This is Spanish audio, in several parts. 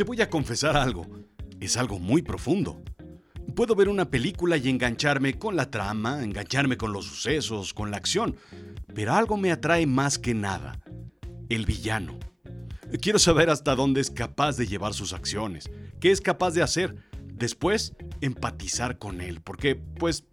Te voy a confesar algo. Es algo muy profundo. Puedo ver una película y engancharme con la trama, engancharme con los sucesos, con la acción, pero algo me atrae más que nada. El villano. Quiero saber hasta dónde es capaz de llevar sus acciones, qué es capaz de hacer. Después, empatizar con él, porque, pues,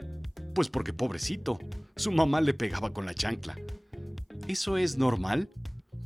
pues porque pobrecito, su mamá le pegaba con la chancla. ¿Eso es normal?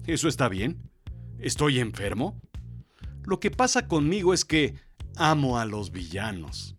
¿Eso está bien? ¿Estoy enfermo? Lo que pasa conmigo es que amo a los villanos.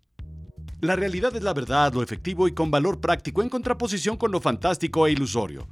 La realidad es la verdad, lo efectivo y con valor práctico en contraposición con lo fantástico e ilusorio.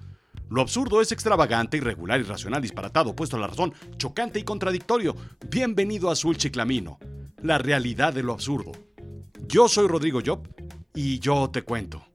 Lo absurdo es extravagante, irregular, irracional, disparatado, puesto a la razón, chocante y contradictorio. Bienvenido a Azul Chiclamino, la realidad de lo absurdo. Yo soy Rodrigo Job y yo te cuento.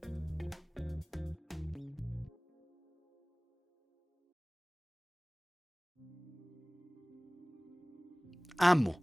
Amo,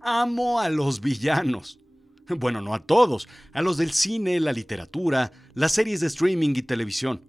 amo a los villanos. Bueno, no a todos, a los del cine, la literatura, las series de streaming y televisión,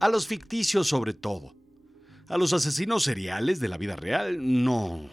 a los ficticios sobre todo. A los asesinos seriales de la vida real, no.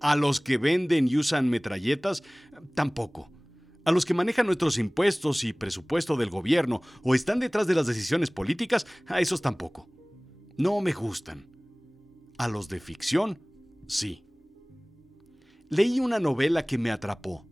A los que venden y usan metralletas, tampoco. A los que manejan nuestros impuestos y presupuesto del gobierno o están detrás de las decisiones políticas, a esos tampoco. No me gustan. A los de ficción, sí. Leí una novela que me atrapó.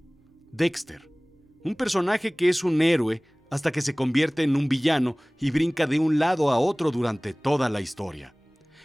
Dexter. Un personaje que es un héroe hasta que se convierte en un villano y brinca de un lado a otro durante toda la historia.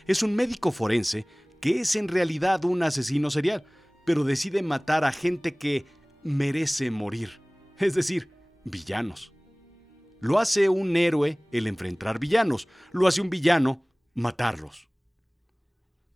Es un médico forense que es en realidad un asesino serial, pero decide matar a gente que merece morir, es decir, villanos. Lo hace un héroe el enfrentar villanos, lo hace un villano matarlos.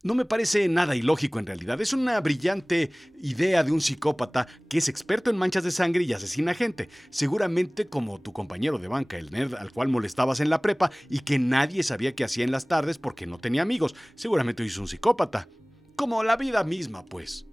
No me parece nada ilógico en realidad. Es una brillante idea de un psicópata que es experto en manchas de sangre y asesina gente. Seguramente como tu compañero de banca, el nerd al cual molestabas en la prepa y que nadie sabía qué hacía en las tardes porque no tenía amigos. Seguramente hizo un psicópata. Como la vida misma, pues.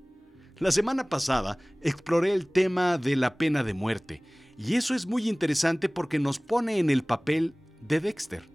La semana pasada exploré el tema de la pena de muerte. Y eso es muy interesante porque nos pone en el papel de Dexter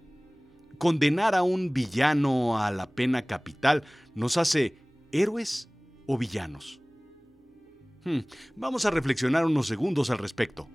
condenar a un villano a la pena capital nos hace héroes o villanos. Hmm, vamos a reflexionar unos segundos al respecto.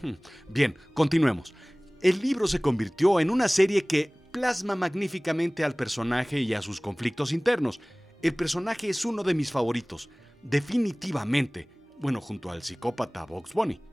Hmm, bien, continuemos. El libro se convirtió en una serie que plasma magníficamente al personaje y a sus conflictos internos. El personaje es uno de mis favoritos, definitivamente, bueno, junto al psicópata Box Bunny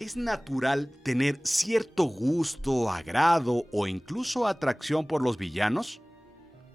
es natural tener cierto gusto, agrado o incluso atracción por los villanos?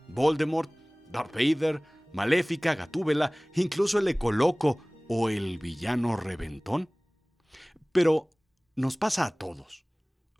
Voldemort, Darth Vader, Maléfica, Gatúbela, incluso el Ecoloco o el villano Reventón. Pero nos pasa a todos.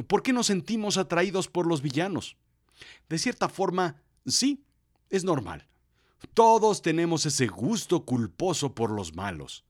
¿Por qué nos sentimos atraídos por los villanos? De cierta forma, sí, es normal. Todos tenemos ese gusto culposo por los malos.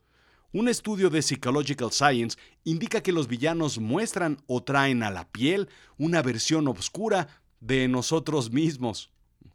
Un estudio de Psychological Science indica que los villanos muestran o traen a la piel una versión oscura de nosotros mismos.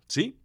¿Sí?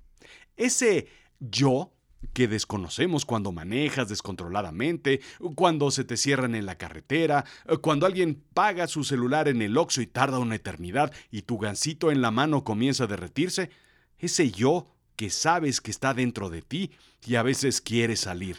Ese yo que desconocemos cuando manejas descontroladamente, cuando se te cierran en la carretera, cuando alguien paga su celular en el Oxxo y tarda una eternidad y tu gancito en la mano comienza a derretirse, ese yo que sabes que está dentro de ti y a veces quiere salir.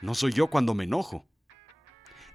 No soy yo cuando me enojo.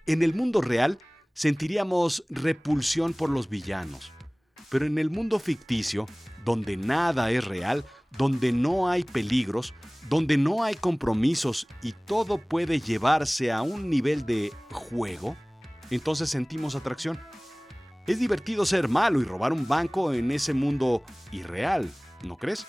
En el mundo real sentiríamos repulsión por los villanos, pero en el mundo ficticio, donde nada es real, donde no hay peligros, donde no hay compromisos y todo puede llevarse a un nivel de juego, entonces sentimos atracción. Es divertido ser malo y robar un banco en ese mundo irreal, ¿no crees?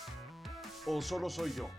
¿O solo soy yo?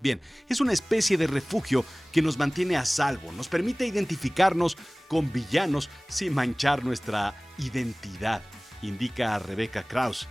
Bien, es una especie de refugio que nos mantiene a salvo, nos permite identificarnos con villanos sin manchar nuestra identidad, indica Rebecca Krauss,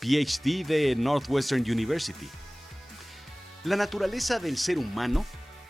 PhD de Northwestern University. La naturaleza del ser humano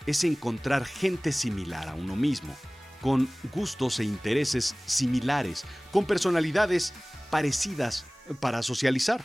es encontrar gente similar a uno mismo, con gustos e intereses similares, con personalidades parecidas para socializar.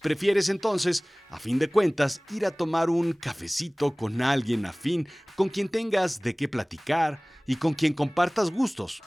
Prefieres entonces, a fin de cuentas, ir a tomar un cafecito con alguien afín, con quien tengas de qué platicar y con quien compartas gustos.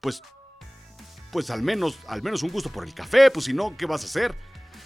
Pues pues al menos, al menos un gusto por el café, pues si no, ¿qué vas a hacer?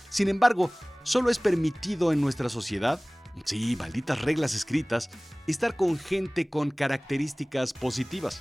Sin embargo, solo es permitido en nuestra sociedad, sí, malditas reglas escritas, estar con gente con características positivas.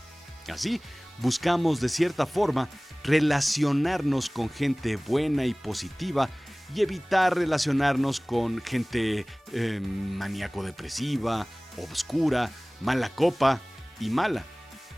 Así, buscamos de cierta forma relacionarnos con gente buena y positiva y evitar relacionarnos con gente eh, maníaco-depresiva, obscura, mala copa y mala.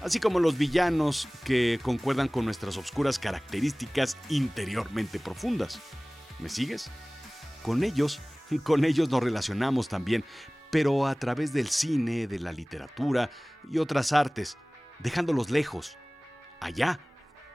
Así como los villanos que concuerdan con nuestras obscuras características interiormente profundas. ¿Me sigues? Con ellos, con ellos nos relacionamos también, pero a través del cine, de la literatura y otras artes, dejándolos lejos, allá,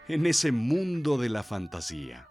en ese mundo de la fantasía.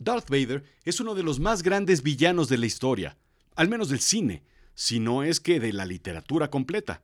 Darth Vader es uno de los más grandes villanos de la historia, al menos del cine, si no es que de la literatura completa.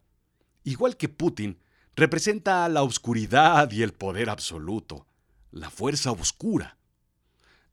Igual que Putin, representa la oscuridad y el poder absoluto, la fuerza oscura.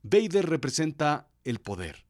Vader representa el poder,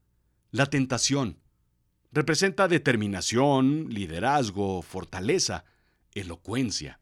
la tentación, representa determinación, liderazgo, fortaleza, elocuencia.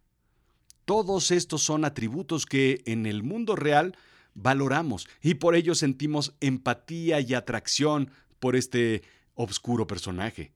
Todos estos son atributos que en el mundo real valoramos y por ello sentimos empatía y atracción por este obscuro personaje.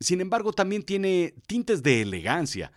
Sin embargo, también tiene tintes de elegancia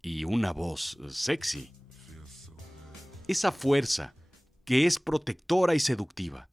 y una voz sexy. Esa fuerza que es protectora y seductiva.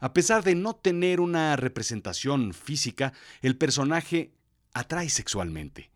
A pesar de no tener una representación física, el personaje atrae sexualmente.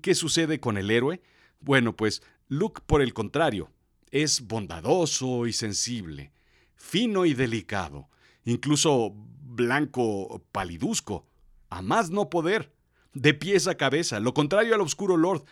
¿Qué sucede con el héroe? Bueno, pues Luke, por el contrario, es bondadoso y sensible, fino y delicado, incluso blanco paliduzco, a más no poder, de pies a cabeza, lo contrario al oscuro Lord.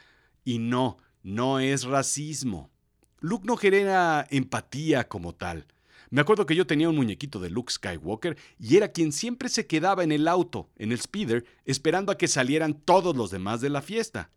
Y no, no es racismo. Luke no genera empatía como tal. Me acuerdo que yo tenía un muñequito de Luke Skywalker y era quien siempre se quedaba en el auto, en el speeder, esperando a que salieran todos los demás de la fiesta.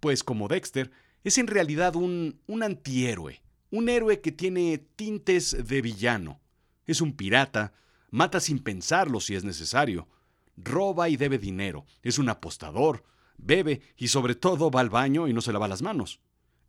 Pues como Dexter, es en realidad un, un antihéroe, un héroe que tiene tintes de villano. Es un pirata, mata sin pensarlo si es necesario, roba y debe dinero, es un apostador, bebe y sobre todo va al baño y no se lava las manos.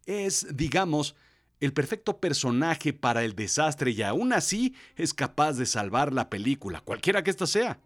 Es, digamos, el perfecto personaje para el desastre y aún así es capaz de salvar la película, cualquiera que ésta sea.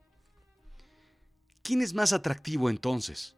¿Quién es más atractivo entonces?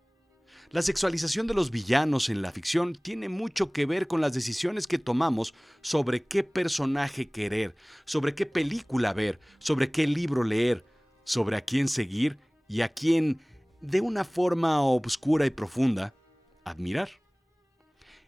La sexualización de los villanos en la ficción tiene mucho que ver con las decisiones que tomamos sobre qué personaje querer, sobre qué película ver, sobre qué libro leer, sobre a quién seguir y a quién, de una forma obscura y profunda, admirar.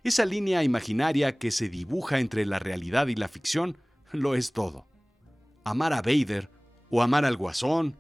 Esa línea imaginaria que se dibuja entre la realidad y la ficción lo es todo. Amar a Vader, o amar al Guasón,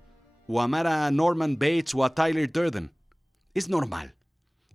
o amar a Norman Bates o a Tyler Durden. Es normal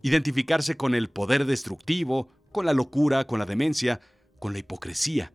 identificarse con el poder destructivo, con la locura, con la demencia, con la hipocresía.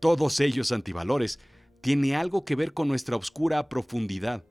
Todos ellos antivalores tiene algo que ver con nuestra oscura profundidad.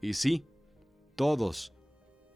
Y sí, todos,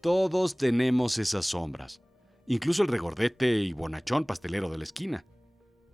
todos tenemos esas sombras. Incluso el regordete y bonachón pastelero de la esquina.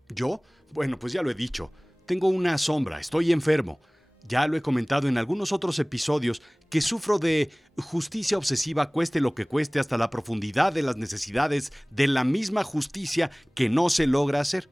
Yo, bueno, pues ya lo he dicho, tengo una sombra, estoy enfermo, ya lo he comentado en algunos otros episodios que sufro de justicia obsesiva cueste lo que cueste hasta la profundidad de las necesidades de la misma justicia que no se logra hacer.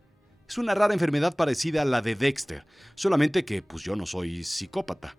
Es una rara enfermedad parecida a la de Dexter, solamente que pues yo no soy psicópata.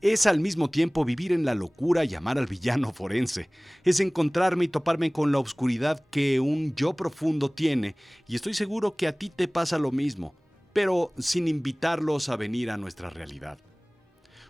Es al mismo tiempo vivir en la locura y amar al villano forense. Es encontrarme y toparme con la oscuridad que un yo profundo tiene, y estoy seguro que a ti te pasa lo mismo pero sin invitarlos a venir a nuestra realidad.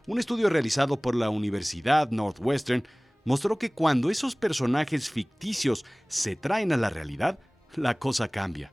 Un estudio realizado por la Universidad Northwestern mostró que cuando esos personajes ficticios se traen a la realidad, la cosa cambia.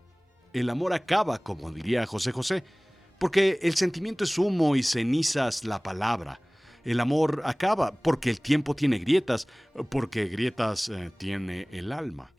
El amor acaba, como diría José José, porque el sentimiento es humo y cenizas la palabra. El amor acaba porque el tiempo tiene grietas, porque grietas eh, tiene el alma.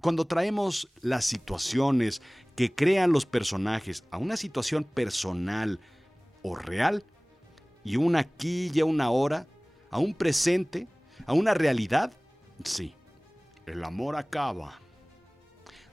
Cuando traemos las situaciones que crean los personajes a una situación personal o real, y un aquí y una ahora, a un presente, a una realidad, sí, el amor acaba.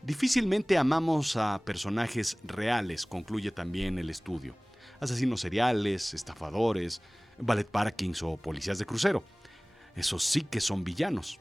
Difícilmente amamos a personajes reales, concluye también el estudio. Asesinos seriales, estafadores, ballet parkings o policías de crucero. Esos sí que son villanos.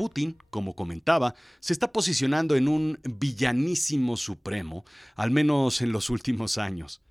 Putin, como comentaba, se está posicionando en un villanísimo supremo, al menos en los últimos años.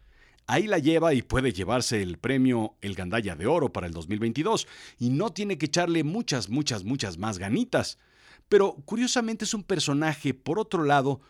Ahí la lleva y puede llevarse el premio El Gandaya de Oro para el 2022, y no tiene que echarle muchas, muchas, muchas más ganitas. Pero curiosamente es un personaje, por otro lado,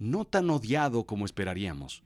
no tan odiado como esperaríamos.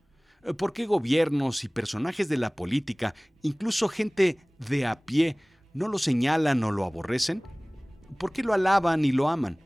¿Por qué gobiernos y personajes de la política, incluso gente de a pie, no lo señalan o lo aborrecen? ¿Por qué lo alaban y lo aman?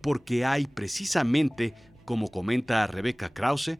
Porque hay precisamente, como comenta Rebecca Krause,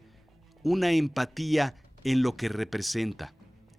una empatía en lo que representa,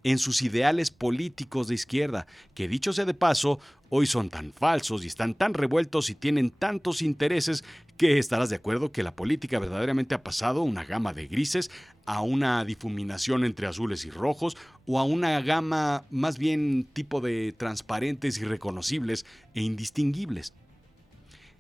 en sus ideales políticos de izquierda, que dicho sea de paso, hoy son tan falsos y están tan revueltos y tienen tantos intereses que estarás de acuerdo que la política verdaderamente ha pasado una gama de grises a una difuminación entre azules y rojos o a una gama más bien tipo de transparentes, irreconocibles e indistinguibles.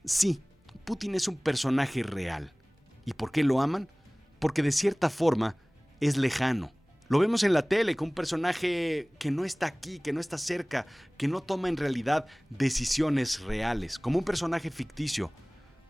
Sí, Putin es un personaje real. ¿Y por qué lo aman? Porque de cierta forma es lejano. Lo vemos en la tele con un personaje que no está aquí, que no está cerca, que no toma en realidad decisiones reales, como un personaje ficticio,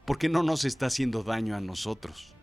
porque no nos está haciendo daño a nosotros.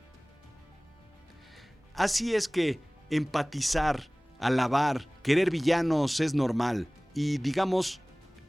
Así es que empatizar, alabar, querer villanos es normal y digamos,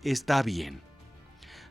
está bien.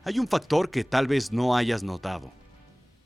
Hay un factor que tal vez no hayas notado,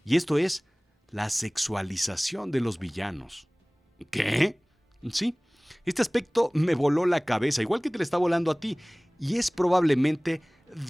y esto es la sexualización de los villanos. ¿Qué? Sí, este aspecto me voló la cabeza, igual que te le está volando a ti, y es probablemente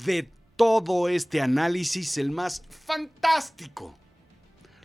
de todo este análisis el más fantástico.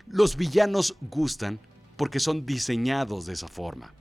Los villanos gustan porque son diseñados de esa forma.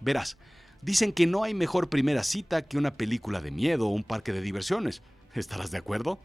Verás, dicen que no hay mejor primera cita que una película de miedo o un parque de diversiones. ¿Estarás de acuerdo?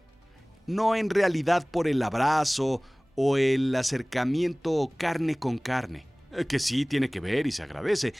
No en realidad por el abrazo o el acercamiento carne con carne, eh, que sí tiene que ver y se agradece,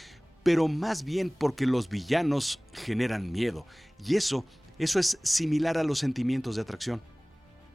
pero más bien porque los villanos generan miedo, y eso, eso es similar a los sentimientos de atracción.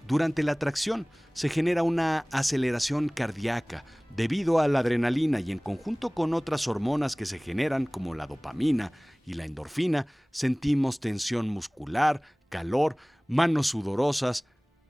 Durante la atracción se genera una aceleración cardíaca debido a la adrenalina y en conjunto con otras hormonas que se generan como la dopamina y la endorfina, sentimos tensión muscular, calor, manos sudorosas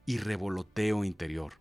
y revoloteo interior.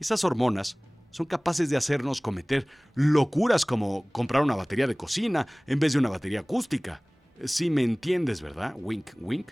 Esas hormonas son capaces de hacernos cometer locuras como comprar una batería de cocina en vez de una batería acústica. Si me entiendes, ¿verdad? Wink, wink.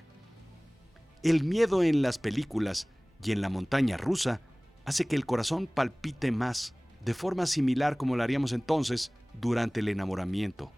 El miedo en las películas y en la montaña rusa hace que el corazón palpite más, de forma similar como lo haríamos entonces durante el enamoramiento.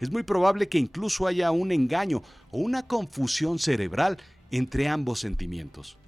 Es muy probable que incluso haya un engaño o una confusión cerebral entre ambos sentimientos.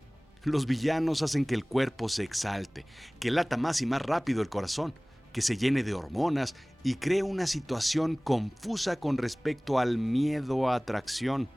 Los villanos hacen que el cuerpo se exalte, que lata más y más rápido el corazón, que se llene de hormonas y cree una situación confusa con respecto al miedo a atracción.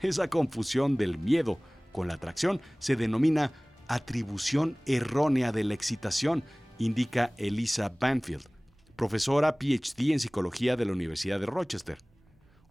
Esa confusión del miedo con la atracción se denomina atribución errónea de la excitación, indica Elisa Banfield, profesora PhD en psicología de la Universidad de Rochester.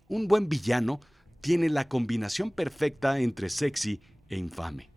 Un buen villano tiene la combinación perfecta entre sexy e infame.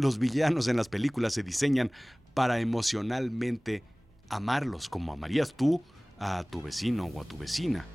Los villanos en las películas se diseñan para emocionalmente amarlos como amarías tú a tu vecino o a tu vecina.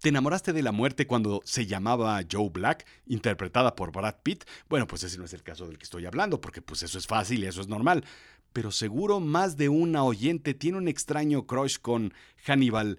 ¿Te enamoraste de la muerte cuando se llamaba Joe Black, interpretada por Brad Pitt? Bueno, pues ese no es el caso del que estoy hablando, porque pues eso es fácil y eso es normal. Pero seguro más de una oyente tiene un extraño crush con Hannibal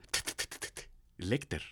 Lecter.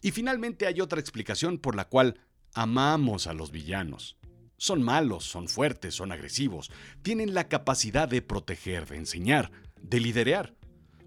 Y finalmente hay otra explicación por la cual Amamos a los villanos. Son malos, son fuertes, son agresivos, tienen la capacidad de proteger, de enseñar, de liderear.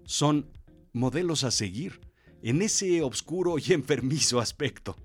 Son modelos a seguir en ese oscuro y enfermizo aspecto.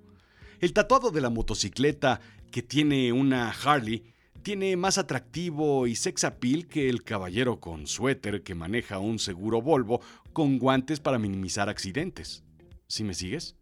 El tatuado de la motocicleta que tiene una Harley tiene más atractivo y sex appeal que el caballero con suéter que maneja un seguro Volvo con guantes para minimizar accidentes. ¿Sí me sigues?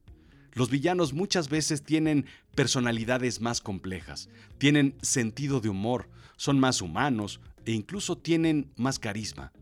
Los villanos muchas veces tienen personalidades más complejas, tienen sentido de humor, son más humanos e incluso tienen más carisma.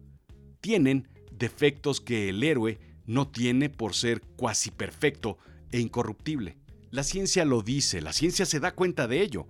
Tienen defectos que el héroe no tiene por ser cuasi perfecto e incorruptible. La ciencia lo dice, la ciencia se da cuenta de ello.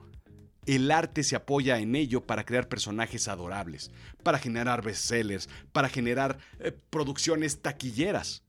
El arte se apoya en ello para crear personajes adorables, para generar bestsellers, para generar eh, producciones taquilleras.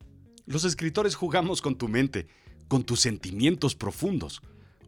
Los escritores jugamos con tu mente con tus sentimientos profundos.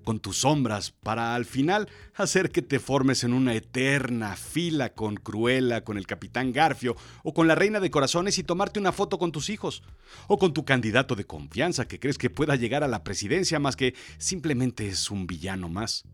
con tus sombras, para al final hacer que te formes en una eterna fila con Cruella, con el Capitán Garfio o con la Reina de Corazones y tomarte una foto con tus hijos, o con tu candidato de confianza que crees que pueda llegar a la presidencia más que simplemente es un villano más.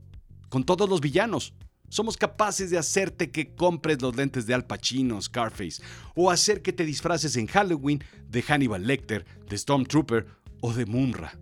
Con todos los villanos. Somos capaces de hacerte que compres los lentes de Al Pacino, Scarface, o hacer que te disfraces en Halloween de Hannibal Lecter, de Stormtrooper o de Mumra.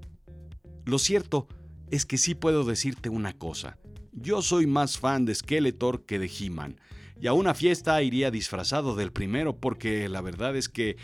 Lo cierto es que sí puedo decirte una cosa. Yo soy más fan de Skeletor que de He-Man. Y a una fiesta iría disfrazado del primero porque la verdad es que...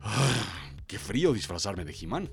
¡ah! ¡Qué frío disfrazarme de He-Man!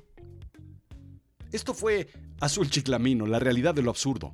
Esto fue Azul Chiclamino, la realidad de lo absurdo.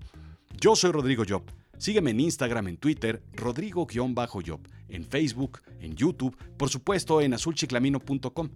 Yo soy Rodrigo Job. Sígueme en Instagram, en Twitter, Rodrigo-Job, en Facebook, en YouTube, por supuesto en azulchiclamino.com.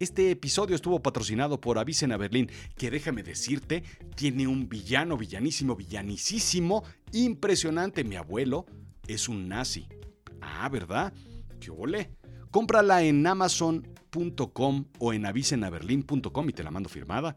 Este episodio estuvo patrocinado por Avisen a Berlín, que déjame decirte, tiene un villano, villanísimo, villanicísimo, impresionante. Mi abuelo es un nazi. Ah, ¿verdad? ¡Qué ole! Cómprala en amazon.com o en avisenaberlin.com y te la mando firmada.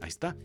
Ahí está.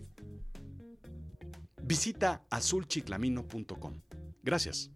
Visita azulchiclamino.com. Gracias.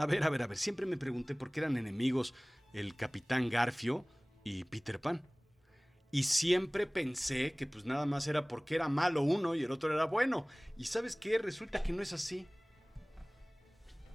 A ver, a ver, a ver, siempre me pregunté por qué eran enemigos el Capitán Garfio y Peter Pan. Y siempre pensé que pues nada más era porque era malo uno y el otro era bueno. Y sabes qué, resulta que no es así.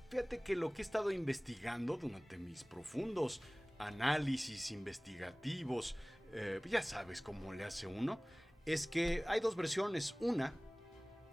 Fíjate que lo que he estado investigando durante mis profundos análisis investigativos, eh, ya sabes cómo le hace uno, es que hay dos versiones. Una,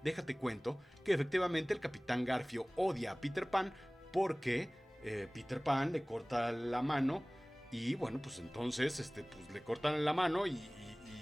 déjate cuento, que efectivamente el capitán Garfio odia a Peter Pan porque eh, Peter Pan le corta la mano y bueno, pues entonces este, pues, le cortan la mano y,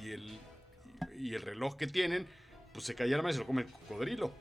el, y el reloj que tienen, pues se cae mano y se lo come el cocodrilo.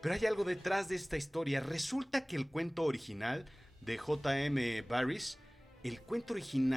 Pero hay algo detrás de esta historia. Resulta que el cuento original de J.M. Barris, el cuento original